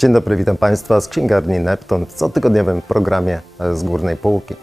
Dzień dobry, witam Państwa z księgarni Neptun w cotygodniowym programie z górnej półki.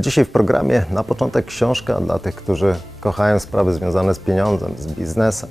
Dzisiaj w programie na początek książka dla tych, którzy kochają sprawy związane z pieniądzem, z biznesem,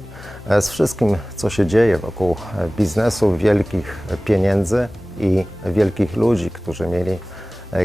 z wszystkim, co się dzieje wokół biznesu, wielkich pieniędzy i wielkich ludzi, którzy mieli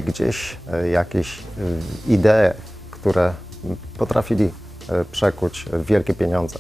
gdzieś jakieś idee, które potrafili przekuć w wielkie pieniądze.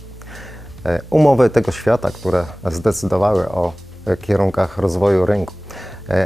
Umowy tego świata, które zdecydowały o kierunkach rozwoju rynku.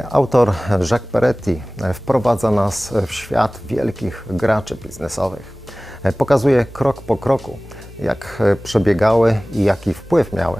Autor Jacques Peretti wprowadza nas w świat wielkich graczy biznesowych. Pokazuje krok po kroku, jak przebiegały i jaki wpływ miały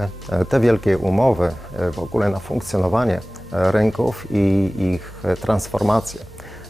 te wielkie umowy w ogóle na funkcjonowanie rynków i ich transformację.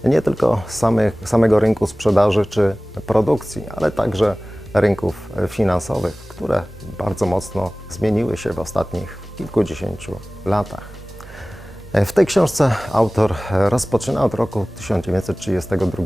Nie tylko samych, samego rynku sprzedaży czy produkcji, ale także rynków finansowych, które bardzo mocno zmieniły się w ostatnich kilkudziesięciu latach. W tej książce autor rozpoczyna od roku 1932.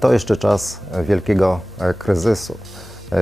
To jeszcze czas wielkiego kryzysu.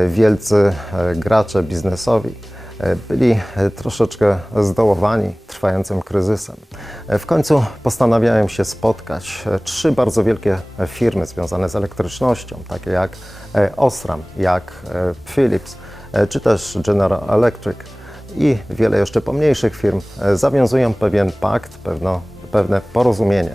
Wielcy gracze biznesowi byli troszeczkę zdołowani trwającym kryzysem. W końcu postanawiają się spotkać trzy bardzo wielkie firmy związane z elektrycznością, takie jak Osram, jak Philips, czy też General Electric i wiele jeszcze pomniejszych firm zawiązują pewien pakt, pewno, pewne porozumienie.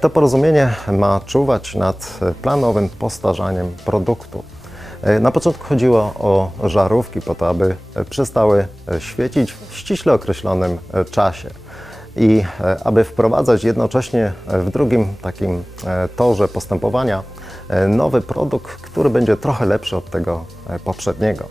To porozumienie ma czuwać nad planowym postarzaniem produktu. Na początku chodziło o żarówki po to, aby przestały świecić w ściśle określonym czasie i aby wprowadzać jednocześnie w drugim takim torze postępowania nowy produkt, który będzie trochę lepszy od tego poprzedniego.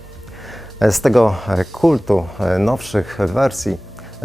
Z tego kultu nowszych wersji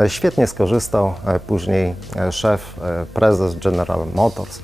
świetnie skorzystał później szef, prezes General Motors,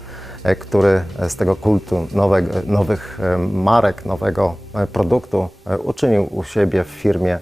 który z tego kultu nowego, nowych marek, nowego produktu uczynił u siebie w firmie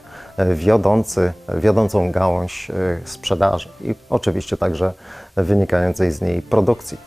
wiodący, wiodącą gałąź sprzedaży i oczywiście także wynikającej z niej produkcji.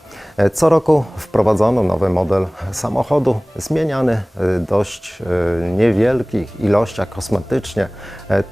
Co roku wprowadzono nowy model samochodu, zmieniany w dość niewielkich ilościach kosmetycznie,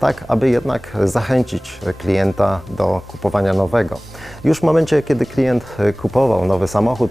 tak aby jednak zachęcić klienta do kupowania nowego. Już w momencie, kiedy klient kupował nowy samochód,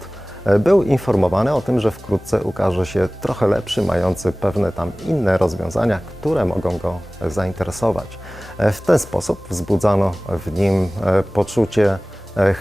był informowany o tym, że wkrótce ukaże się trochę lepszy, mający pewne tam inne rozwiązania, które mogą go zainteresować. W ten sposób wzbudzano w nim poczucie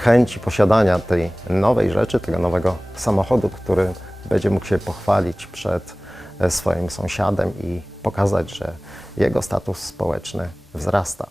chęci posiadania tej nowej rzeczy, tego nowego samochodu, który będzie mógł się pochwalić przed swoim sąsiadem i pokazać, że jego status społeczny wzrasta.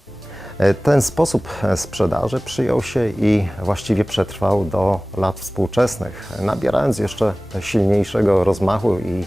Ten sposób sprzedaży przyjął się i właściwie przetrwał do lat współczesnych, nabierając jeszcze silniejszego rozmachu i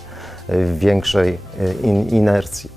większej inercji.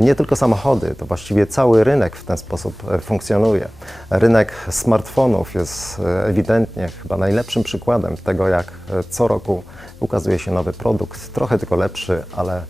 Nie tylko samochody, to właściwie cały rynek w ten sposób funkcjonuje. Rynek smartfonów jest ewidentnie chyba najlepszym przykładem tego, jak co roku ukazuje się nowy produkt, trochę tylko lepszy, ale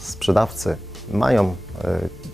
sprzedawcy mają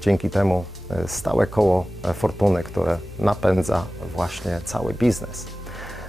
dzięki temu stałe koło fortuny, które napędza właśnie cały biznes.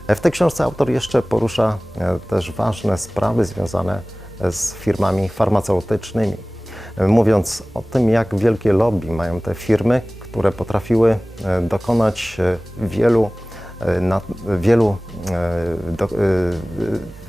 W tej książce autor jeszcze porusza też ważne sprawy związane z firmami farmaceutycznymi, mówiąc o tym, jak wielkie lobby mają te firmy, które potrafiły dokonać wielu, wielu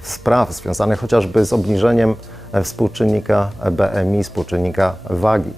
spraw związanych chociażby z obniżeniem współczynnika BMI, współczynnika wagi,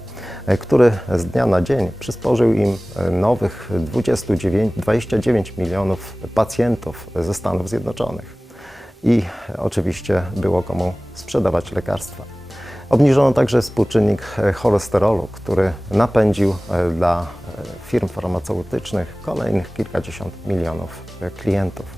który z dnia na dzień przysporzył im nowych 29, 29 milionów pacjentów ze Stanów Zjednoczonych. I oczywiście było komu sprzedawać lekarstwa. Obniżono także współczynnik cholesterolu, który napędził dla firm farmaceutycznych kolejnych kilkadziesiąt milionów klientów.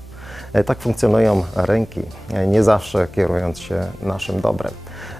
Tak funkcjonują rynki, nie zawsze kierując się naszym dobrem.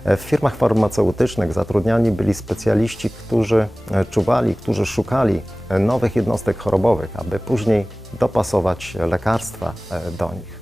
W firmach farmaceutycznych zatrudniani byli specjaliści, którzy czuwali, którzy szukali nowych jednostek chorobowych, aby później dopasować lekarstwa do nich.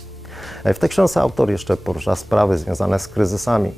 W tej książce autor jeszcze porusza sprawy związane z kryzysami.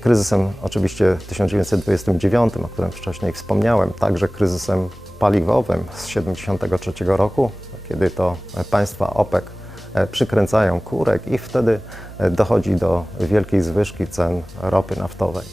Kryzysem oczywiście 1929, o którym wcześniej wspomniałem, także kryzysem paliwowym z 1973 roku, kiedy to państwa OPEC przykręcają kurek i wtedy dochodzi do wielkiej zwyżki cen ropy naftowej.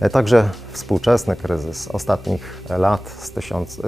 E, Także współczesny kryzys ostatnich lat z,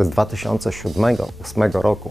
z 2007-2008 roku,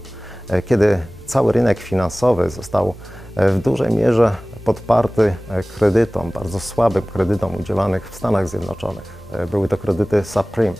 e, kiedy cały rynek finansowy został e, w dużej mierze podparty e, kredytom, bardzo słabym kredytom udzielanych w Stanach Zjednoczonych. E, Były to kredyty subprime.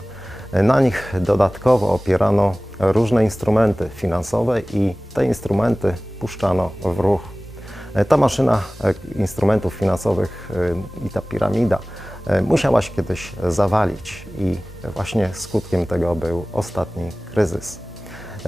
Na nich dodatkowo opierano różne instrumenty finansowe i te instrumenty puszczano w ruch. Ta maszyna e, instrumentów finansowych e, i ta piramida e, musiała się kiedyś zawalić i właśnie skutkiem tego był ostatni kryzys.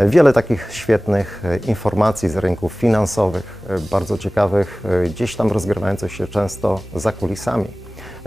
Wiele takich świetnych informacji z rynków finansowych, bardzo ciekawych, gdzieś tam rozgrywających się często za kulisami,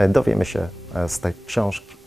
dowiemy się z tej książki.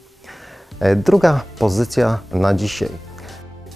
E, Druga pozycja na dzisiaj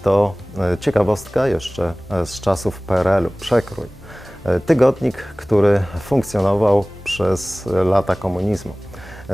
to e, ciekawostka jeszcze e, z czasów PRL-u, Przekrój. Tygodnik, który funkcjonował przez lata komunizmu.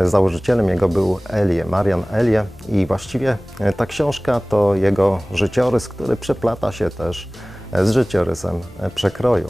Założycielem jego był Elie, Marian Elie i właściwie ta książka to jego życiorys, który przeplata się też z życiorysem Przekroju.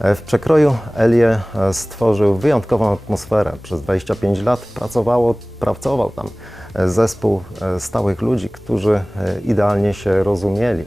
E, W Przekroju Elie e, stworzył wyjątkową atmosferę. Przez 25 lat pracowało, pracował tam e, zespół stałych ludzi, którzy idealnie się rozumieli.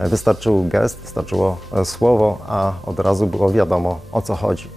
Wystarczył gest, wystarczyło słowo, a od razu było wiadomo o co chodzi.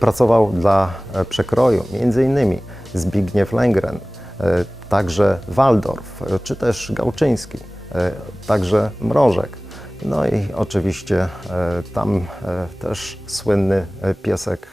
Pracował dla Przekroju innymi Zbigniew Lęgren, e, także Waldorf, czy też Gałczyński, także Mrożek. No i oczywiście e, tam e, też słynny e, piesek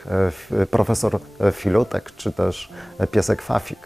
profesor Filutek, czy też piesek Fafik.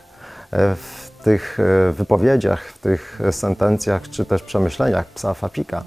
W tych wypowiedziach, w tych sentencjach, czy też przemyśleniach psa Fafika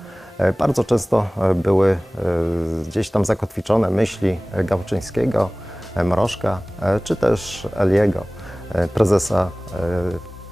bardzo często były gdzieś tam zakotwiczone myśli Gałczyńskiego, Mrożka, czy też Eliego, prezesa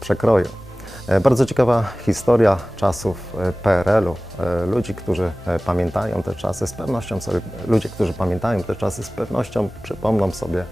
Przekroju. E, Bardzo ciekawa historia czasów e, PRL-u. E, Ludzi, którzy pamiętają te czasy, z pewnością sobie, ludzie, którzy pamiętają te czasy, z pewnością przypomną sobie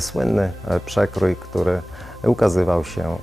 słynny przekrój, który ukazywał się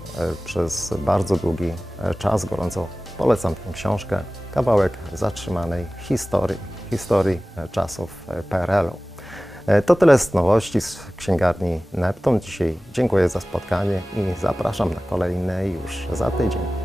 przez bardzo długi czas. Gorąco polecam tę książkę. Kawałek zatrzymanej historii, historii czasów PRL-u. E, To tyle z nowości z księgarni Neptun. Dzisiaj dziękuję za spotkanie i zapraszam na kolejne już za tydzień.